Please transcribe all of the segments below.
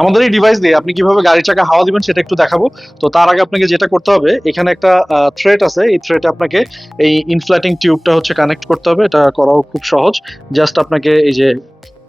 আমাদের এই ডিভাইস দিয়ে আপনি কীভাবে গাড়ির চাকা হাওয়া দিবেন সেটা একটু দেখাবো। তো তার আগে আপনাকে যেটা করতে হবে, এখানে একটা থ্রেড আছে। এই থ্রেডে আপনাকে এই ইনফ্ল্যাটিং টিউবটা হচ্ছে কানেক্ট করতে হবে। এটা করাও খুব সহজ। জাস্ট আপনাকে এই যে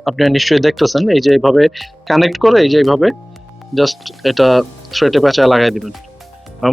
আপনি নিশ্চয়ই দেখতেছেন, এই যে এইভাবে কানেক্ট করে এই যে এইভাবে জাস্ট এটা থ্রেটে পেঁচায় লাগাই দিবেন।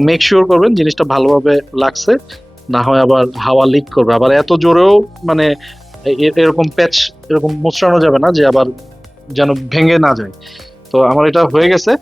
মেক শিওর করবেন জিনিসটা ভালোভাবে লাগছে, না হয় আবার হাওয়া লিক করবে। আবার এত জোরেও মানে এরকম প্যাচ এরকম মোচড়ানো যাবে না যে আবার যেন ভেঙে না যায়। তো আমার এটা হয়ে গেছে।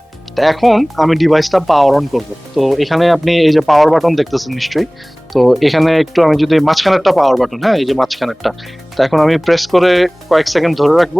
এখন আমি ডিভাইসটা পাওয়ার অন করব। তো এখানে আপনি এই যে পাওয়ার বাটন দেখতেছেন নিশ্চয়ই। তো এখানে একটু আমি যদি মাঝখানেরটা পাওয়ার বাটন হ্যাঁ এই যে মাঝখানেরটা। তো এখন আমি প্রেস করে কয়েক সেকেন্ড ধরে রাখব।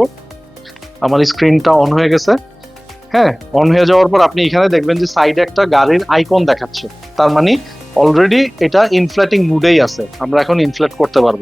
আমার স্ক্রিনটা অন হয়ে গেছে। হ্যাঁ অন হয়ে যাওয়ার পর আপনি এখানে দেখবেন যে সাইডে একটা গাড়ির আইকন দেখাচ্ছে। তার মানে অলরেডি এটা ইনফ্লেটিং মুডেই আছে, আমরা এখন ইনফ্লেট করতে পারব।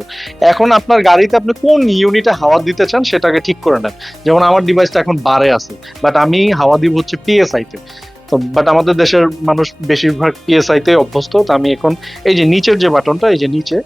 এখন আপনার গাড়িতে আপনি কোন ইউনিটে হাওয়া দিতে চান সেটাকে ঠিক করে নেন। যেমন আমার ডিভাইসটা এখন বারে আছে বাট আমি হাওয়া দিব হচ্ছে পিএসআই তে। তো বাট আমাদের দেশের মানুষ বেশিরভাগ পিএসআইতে অভ্যস্ত, তো আমি এখন এই যে নিচের যে বাটনটা এই যে নিচে,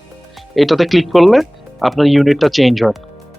এটাতে ক্লিক করলে আপনার ইউনিটটা চেঞ্জ হয়।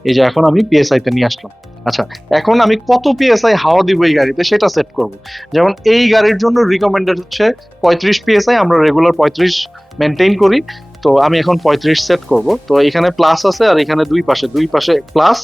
এই যে এখন আমি পিএসআইতে নিয়ে আসলাম। আচ্ছা এখন আমি কত পিএসআই হাওয়া দিব এই গাড়িতে সেটা সেট করব। যেমন এই গাড়ির জন্য রিকমেন্ডেড হচ্ছে পঁয়ত্রিশ পিএসআই আমরা রেগুলার পঁয়ত্রিশ মেনটেন করি। তো আমি এখন পঁয়ত্রিশ সেট করব। তো এখানে প্লাস আছে আর এখানে দুই পাশে দুই পাশে প্লাস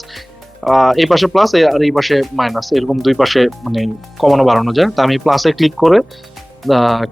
এই পাশে প্লাস আর এই পাশে মাইনাস এরকম দুই পাশে মানে কমানো বাড়ানো যায়। তা আমি প্লাসে ক্লিক করে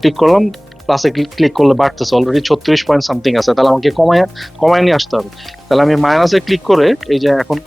ক্লিক করলাম প্লাসে ক্লিক করলে বাড়তেছে। অলরেডি ছত্রিশ পয়েন্ট সামথিং আছে। তাহলে আমাকে কমায় কমায় নিয়ে আসতে হবে। তাহলে আমি মাইনাসে ক্লিক করে, এই যে এখন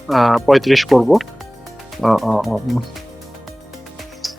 পঁয়ত্রিশ করব।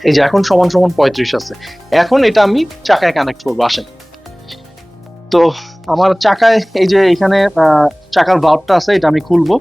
এই যে এখন সমান সমান পঁয়ত্রিশ আছে। এখন এটা আমি চাকায় কানেক্ট করব, আসেন। তো আমার চাকায় এই যে এখানে চাকার ভাউটটা আছে, এটা আমি খুলবো।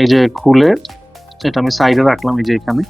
এই যে খুলে এটা আমি সাইডে রাখলাম, এই যে এখানে।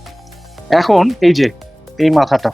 এখন এই যে এই মাথাটা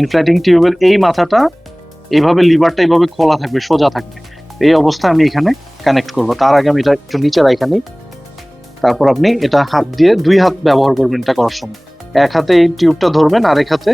ইনফ্লাইটিং টিউবের এই মাথাটা, এইভাবে লিভারটা এইভাবে খোলা থাকবে, সোজা থাকবে। এই অবস্থায় আমি এখানে কানেক্ট করব। তার আগে আমি এটা একটু নিচে রাখা নিই। তারপর আপনি এটা হাত দিয়ে দুই হাত ব্যবহার করবেন এটা করার সময়। এক হাতে এই টিউবটা ধরবেন আর এক হাতে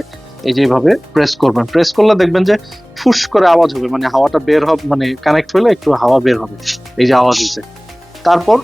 এই যেভাবে প্রেস করবেন। প্রেস করলে দেখবেন যে ফুস করে আওয়াজ হবে মানে হাওয়াটা বের হবে মানে কানেক্ট হলে একটু হাওয়া বের হবে, এই যে আওয়াজ দিচ্ছে তারপর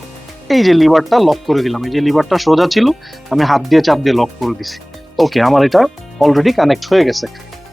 এই যে লিভারটা লক করে দিলাম, এই যে লিভারটা সোজা ছিল, আমি হাত দিয়ে চাপ দিয়ে লক করে দিছি। ওকে আমার এটা অলরেডি কানেক্ট হয়ে গেছে।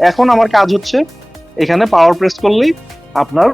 এখন আমার কাজ হচ্ছে, এখানে পাওয়ার প্রেস করলেই আপনার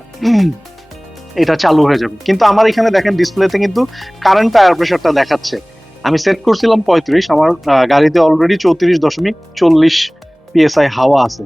এটা চালু হয়ে যাবে। কিন্তু আমার এখানে দেখেন ডিসপ্লেতে কিন্তু কারেন্ট টায়ার প্রেশারটা দেখাচ্ছে। আমি সেট করছিলাম পঁয়ত্রিশ, আমার গাড়িতে অলরেডি চৌত্রিশ দশমিক চল্লিশ পিএসআই হাওয়া আছে।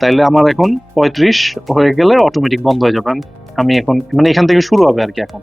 তাইলে আমার এখন পঁয়ত্রিশ হয়ে গেলে অটোমেটিক বন্ধ হয়ে যাবে। আমি- এখন মানে এখান থেকে শুরু হবে আর কি এখন।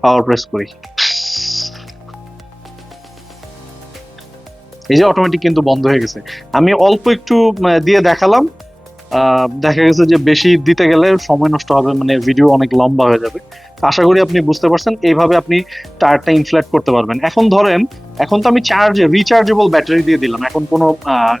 পাওয়ার প্রেস করি। এই যে অটোমেটিক কিন্তু বন্ধ হয়ে গেছে। আমি অল্প একটু দিয়ে দেখালাম। দেখা গেছে যে বেশি দিতে গেলে সময় নষ্ট হবে মানে ভিডিও অনেক লম্বা হয়ে যাবে। আশা করি আপনি বুঝতে পারছেন, এইভাবে আপনি টায়ারটা ইনফ্লেট করতে পারবেন। এখন ধরেন, এখন তো আমি চার্জে রিচার্জেবল ব্যাটারি দিয়ে দিলাম। এখন কোনো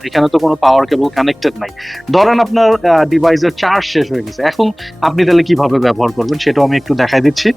এখানে তো কোনো পাওয়ার কেবল কানেক্টেড নাই। ধরেন আপনার ডিভাইসের চার্জ শেষ হয়ে গেছে। এখন আপনি তাহলে কীভাবে ব্যবহার করবেন সেটাও আমি একটু দেখাই দিচ্ছি।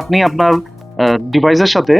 আপনি আপনার ডিভাইসের সাথে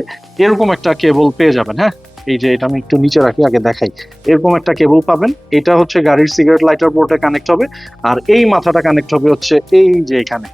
এরকম একটা কেবল পেয়ে যাবেন হ্যাঁ? এই যে এটা আমি একটু নিচে রাখি, আগে দেখাই। এরকম একটা কেবল পাবেন। এটা হচ্ছে গাড়ির সিগারেট লাইটার পোর্টে কানেক্ট হবে। আর এই মাথাটা কানেক্ট হবে হচ্ছে এই যে এখানে।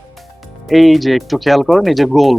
এই যে একটু খেয়াল করেন, এই যে গোল,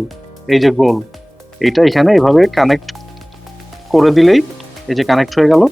এই যে গোল। এটা এখানে এভাবে কানেক্ট করে দিলেই এই যে কানেক্ট হয়ে গেল।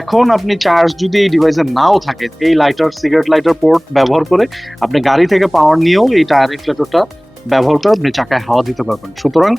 এখন আপনি চার্জ যদি এই ডিভাইসে নাও থাকে, এই লাইটার সিগারেট লাইটার পোর্ট ব্যবহার করে আপনি গাড়ি থেকে পাওয়ার নিয়েও এই টায়ার ইনফ্লেটরটা ব্যবহার করে আপনি চাকায় হাওয়া দিতে পারবেন। সুতরাং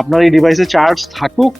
আপনার এই ডিভাইসে চার্জ থাকুক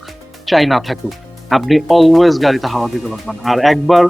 চাই না থাকুক, আপনি অলওয়েজ গাড়িতে হাওয়া দিতে পারবেন। আর একবার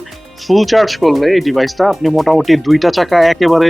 ফুল চার্জ করলে এই ডিভাইসটা আপনি মোটামুটি দুইটা চাকা একেবারে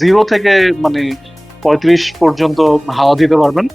জিরো থেকে মানে পঁয়ত্রিশ পর্যন্ত হাওয়া দিতে পারবেন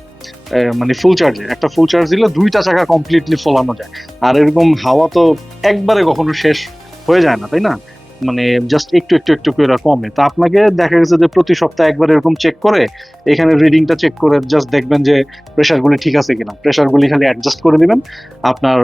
মানে ফুল চার্জে একটা ফুল চার্জ দিলে দুইটা চাকা কমপ্লিটলি ফলানো যায়। আর এরকম হাওয়া তো একবারে কখনো শেষ হয়ে যায় না, তাই না? মানে জাস্ট একটু একটু একটু করে কমে। তো আপনাকে দেখা গেছে যে প্রতি সপ্তাহে একবার এরকম চেক করে, এখানে রিডিংটা চেক করে জাস্ট দেখবেন যে প্রেশারগুলি ঠিক আছে কিনা। প্রেশারগুলি খালি অ্যাডজাস্ট করে দিবেন, আপনার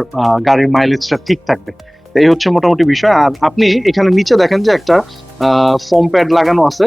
গাড়ির মাইলেজটা ঠিক থাকবে। এই হচ্ছে মোটামুটি বিষয়। আর আপনি এখানে নিচে দেখেন যে একটা ফর্ম প্যাড লাগানো আছে।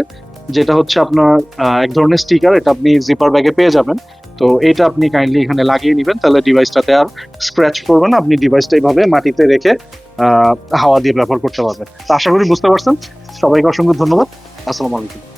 যেটা হচ্ছে আপনার এক ধরনের স্টিকার এটা আপনি জিপার ব্যাগে পেয়ে যাবেন। তো এটা আপনি কাইন্ডলি এখানে লাগিয়ে নেবেন, তাহলে ডিভাইসটাতে আর স্ক্র্যাচ করবেন আপনি ডিভাইসটা এইভাবে মাটিতে রেখে হাওয়া দিয়ে ব্যবহার করতে পারবেন। তো আশা করি বুঝতে পারছেন। সবাইকে অসংখ্য ধন্যবাদ। আসসালামু আলাইকুম।